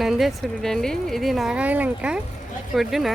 నందేశ్వరుడు అండి ఇది నాగాయలంక ఒడ్డున.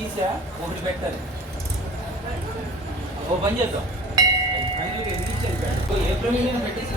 తీసా? ఒకటి పెట్టాలి. ఓ పని చేద్దాం. అందులోకి ఎన్ని ఇచ్చారు ఏప్రిల్ నేను పెట్టేసి.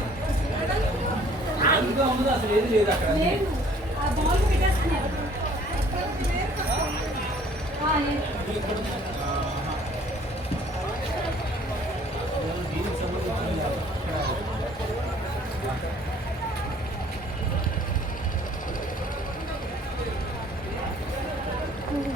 అందులో ఉన్నది అసలు ఏది లేదు అక్కడ.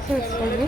చూసుకోండి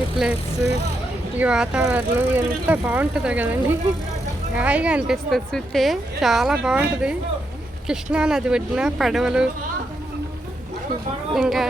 ఈ ప్లేస్ ఈ వాతావరణం ఎంత బాగుంటుందో కదండి. హాయిగా అనిపిస్తుంది. చూస్తే చాలా బాగుంటుంది. కృష్ణా నది ఒడ్డున పడవలు ఇంకా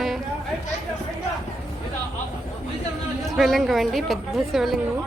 శివలింగం అండి పెద్ద శివలింగం.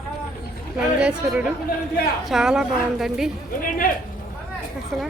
నందేశ్వరుడు. చాలా బాగుందండి. అసలు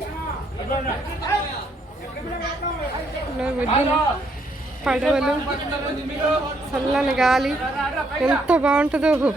ఇలా పడవలు చల్లని గాలి ఎంత బాగుంటుందో.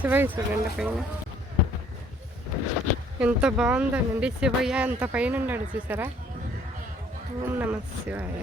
శివయ్య చూడండి పైన. ఎంత బాగుందనండి శివయ్య ఎంత పైన ఉన్నాడు చూసారా? ఓం నమ శివాయ.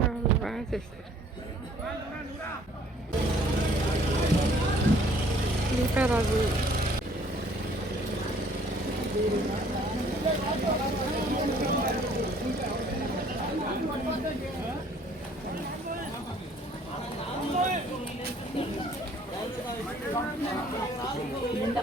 బాగుంది, బాగా చేస్తారు దీపారాజు.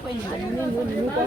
అయిపోయింది నువ్వు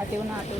అటు ఉన్న అటు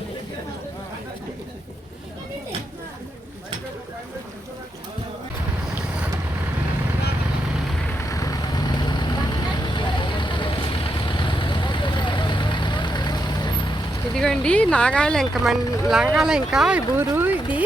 ఇదిగోండి నాగాలంక మన నాగాలంక ఊరు ఇది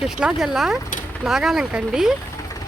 కృష్ణా జిల్లా నాగాలంక అండి.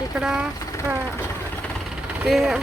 ఇక్కడ ఈ-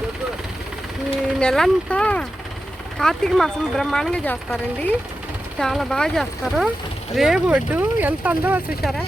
నెల నెలంతా కార్తీక మాసం బ్రహ్మాండంగా చేస్తారండి చాలా బాగా చేస్తారు రేపు ఒడ్డు ఎంత అందో చూసారా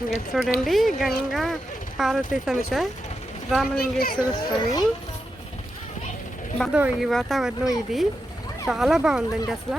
ఇంకా చూడండి గంగా పార్వతీ సమిత రామలింగేశ్వర స్వామి బాగా ఈ వాతావరణం ఇది చాలా బాగుందండి అసలు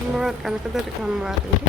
అమ్మవారు కనకదుర్గ అమ్మవారు అండి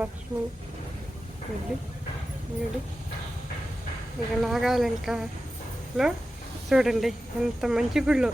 లక్ష్మి రెడ్డి రెడ్డి. ఇక నాగాలంకలో చూడండి ఎంత మంచి గుళ్ళు.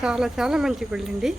చాలా చాలా మంచి గుళ్ళు అండి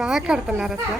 బాగా కడుతున్నారు అసలు.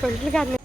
కొంచెం కాదు.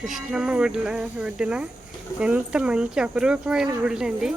కృష్ణమ్మ ఒడ్ల ఒడ్డున ఎంత మంచి అపురూపమైన గుళ్ళు అండి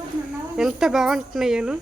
ఎంత బాగుంటున్నాయోను.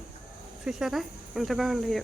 చూసారా? ఎంత బాగున్నాయో.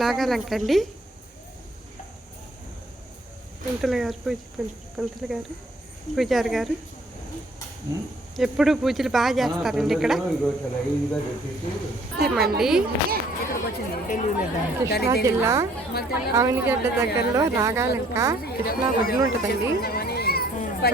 నాగాలంక అండి పంతులు గారు పూజ పంతులు గారు పూజారి గారు. ఎప్పుడు పూజలు బాగా చేస్తారండి ఇక్కడ? మండి కృష్ణా జిల్లా అవనిగడ్డ దగ్గరలో నాగాలంక కృష్ణా ఒడ్డున ఉంటుందండి.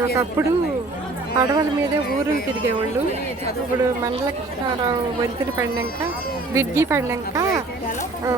ఒకప్పుడు పడవల మీదే ఊరులు తిరిగేవాళ్ళు. ఇప్పుడు మండల కృష్ణారావు వంతెన పడినాక బిడ్జి పడినాక ఆ,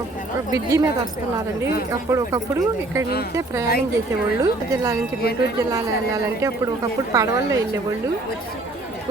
బిడ్జి మీద వస్తున్నారండి. అప్పుడు ఒకప్పుడు ఇక్కడి నుంచే ప్రయాణం చేసేవాళ్ళు. జిల్లా నుంచి గుంటూరు జిల్లా వెళ్ళాలంటే అప్పుడు ఒకప్పుడు పడవల్లో వెళ్ళేవాళ్ళు.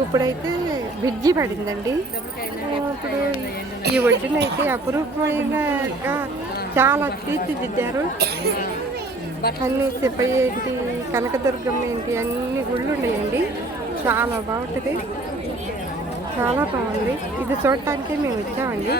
ఇప్పుడైతే బ్రిడ్జి పడిందండి. ఇప్పుడు ఈ ఒడ్డునైతే అపురూపమైన చాలా తీర్చిదిద్దారు. అన్ని సిప్పయ్య ఏంటి కనకదుర్గమ్మ ఏంటి అన్ని గుళ్ళు ఉన్నాయండి. చాలా బాగుంటుంది. చాలా బాగుంది. ఇది చూడటానికే మేము వచ్చామండి.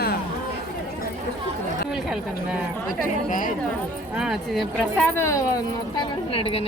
ప్రసాద్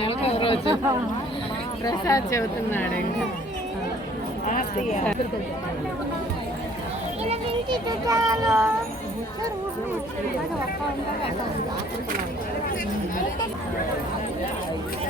నెలకు ఒక రోజు. ప్రసాద్ చెబుతున్నాడు ఇంకా.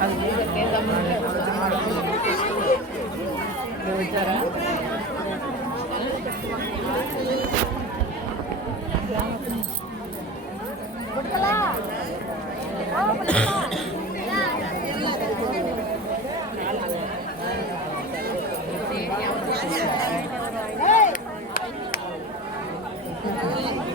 あ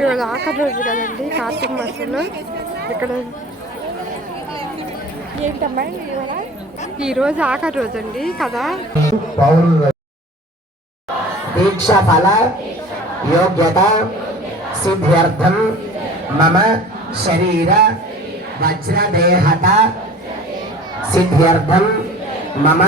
ఇవాళ ఆఖరి రోజు కదండి కార్తీక మాసంలో. ఇక్కడ ఏంటమ్మా ఈరోజు ఆఖరి రోజు అండి కదా? దీక్ష ఫల యోగ్యత సిద్ధ్యర్థం మమ శరీర వజ్రదేహత సిద్ధ్యర్థం మమ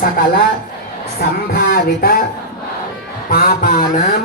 సకల సంభావిత పాపానాం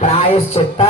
ప్రాయశ్చిత్త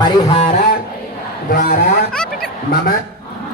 పరిహార ద్వారా మమ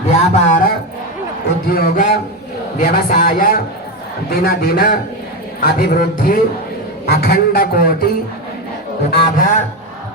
వ్యాపార ఉద్యోగ వ్యవసాయ దినదిన అభివృద్ధి అఖండ కోటి లాభ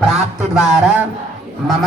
ప్రాప్తి ద్వారా మమ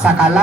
సకల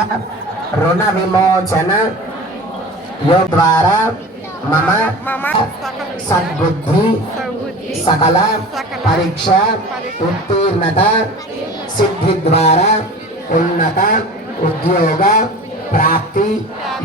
రుణ విమోచన యో ద్వారా మమ సద్బుద్ధి సకల పరీక్ష ఉత్తీర్ణత సిద్ధి ద్వారా ఉన్నత ఉద్యోగ ప్రాప్తి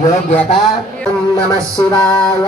యోగ్యత. ఓం నమ శివాయ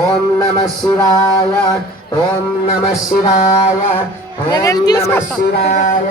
ఓం నమ శివాయ ఓం నమ శివాయ ఓం నమ శివాయ.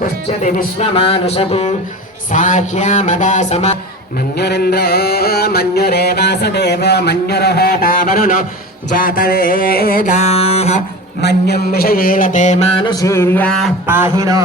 పుష్యతి విశ్వమానుషపు సాహ్యామదా సమ. మన్యురింద్రో మన్యురే వాసదేవ మన్యురహోటావరుణో జాతవేదాః మన్యుం విషయీలతే మానుషీర్యాः పాహినో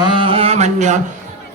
మన్యు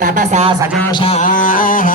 तपसा सजोषाः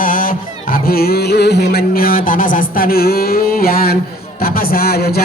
अभीहिमन्यो तपसस्तवीयान् तपसा युज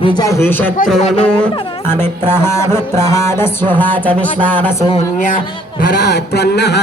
विजहि शत्रूनु अमित्रः, वृत्रः, दस्युः च विश्वावसून्य भरात्वन्नः।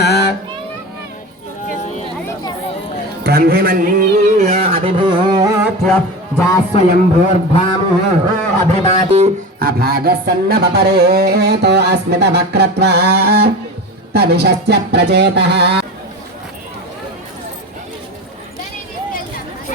त्वं हिमन्य अभिभूत्य जा स्वयम्भूर्भामो अभिमाति अभागः सन्नपरेतो अस्मितवक्रत्वा। తవిషస్య ప్రచేతః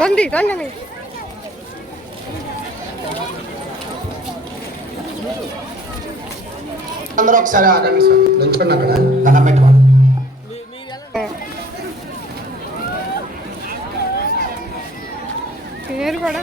రండి రండి అందరూ ఒకసారి ఆగండి సార్. నుంచుకోండి అక్కడ. దండం పెట్టుకోండి. పేరు కూడా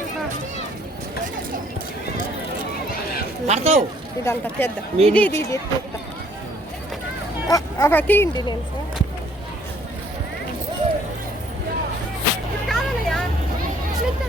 ఇదంతా పెద్ద ఇది ఇది ఇది. అవ తీయండి నేను సార్. ఇది కావాలయ్యా. ఇట్లా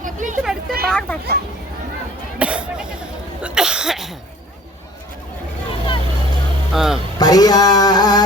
ఇట్లా ఇట్లా పెడితే బాగా పడతా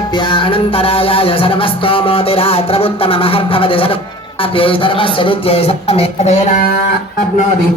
పర్యాప్యానంతరాయాయ సర్వస్తోమోతిరాత్రముత్తమమహర్భవతి సర్వాప్యై సర్వస్య నిత్యై సర్వమేకదేనాప్నోతి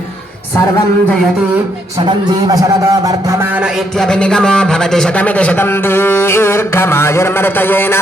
సర్వం జయతి శతం జీవ శరదో వర్ధమాన ఇత్యభినిగమో భవతి శతమితి శతం దీర్ఘమాయుర్మరుతయేన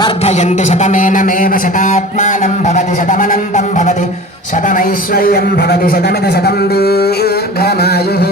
వర్ధయంతి శతమేనమేవ శతాత్మానం భవతి శతమనంతం భవతి శతమైశ్వర్యం భవతి శతమితి శతం దీర్ఘమాయుః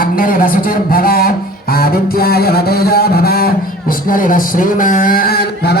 అగ్నిరివశుచిర్భవ ఆదిత్యాయ వతేజో భవ విష్ణురివ శ్రీమాన్ భవ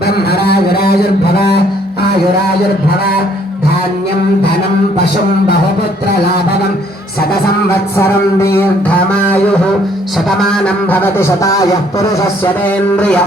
బ్రహ్మరాయురాయుర్భవ ఆయురాయుర్భవ ధాన్యం ధనం పశుం బహుపుత్రలాభవం శత సంవత్సరం దీర్ఘమాయుః శతమానం భవతి శతాయః పురుషస్యతేంద్రియ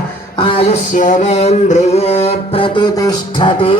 ఆయుష్యేంద్రియే ప్రతిష్టతి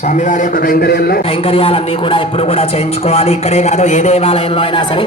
స్వామివారి యొక్క కైంకర్యంలో కైంకర్యాలన్నీ కూడా ఇప్పుడు కూడా చేయించుకోవాలి. ఇక్కడే కాదు ఏ దేవాలయంలో అయినా సరే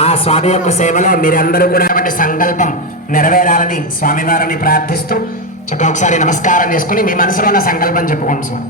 ఆ స్వామి యొక్క సేవలో మీరందరూ కూడా ఒకటి సంకల్పం నెరవేరాలని స్వామివారిని ప్రార్థిస్తూ చక్కగా ఒకసారి నమస్కారం చేసుకుని మీ మనసులో ఉన్న సంకల్పం చెప్పుకోండి స్వామి.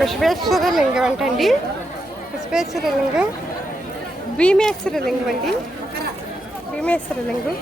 పుష్పేశ్వర లింగం అంటండి. పుష్పేశ్వర లింగం భీమేశ్వర లింగం అండి భీమేశ్వర లింగం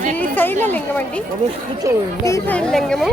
శ్రీశైల లింగం అండి శ్రీశైల లింగము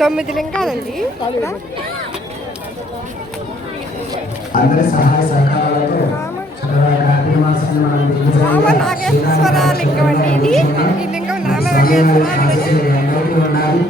తొమ్మిది లింగాలండి అందరి సహాయ సహకారాలతో రామ నాగేశ్వర లింగం అండి ఇది. ఈ లింగం సమయాన్ని ఆశీర్వదించమన్నారు